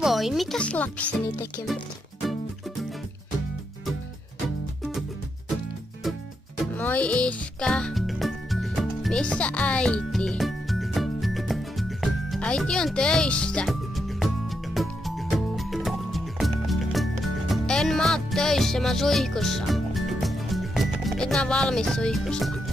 Voi, mitäs lapseni tekevät? Moi iskä. Missä äiti? Äiti on töissä. En mä oon töissä, mä suihkussa. Nyt mä oon valmis suihkusta.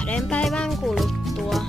Kahden päivän kuluttua.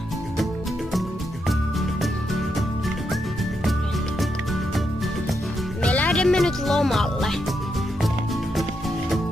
Me lähdemme nyt lomalle.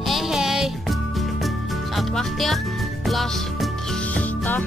Hei hei. Saat vahtia lasta.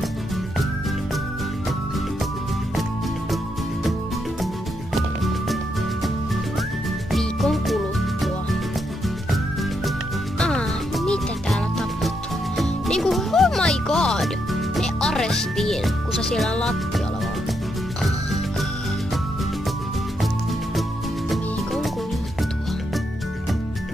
Niinku, oh my god. Me arrestiin, kun sä siellä lattialla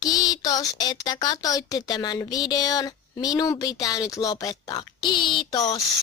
Kiitos, että katoitte tämän videon. Minun pitää nyt lopettaa. Kiitos!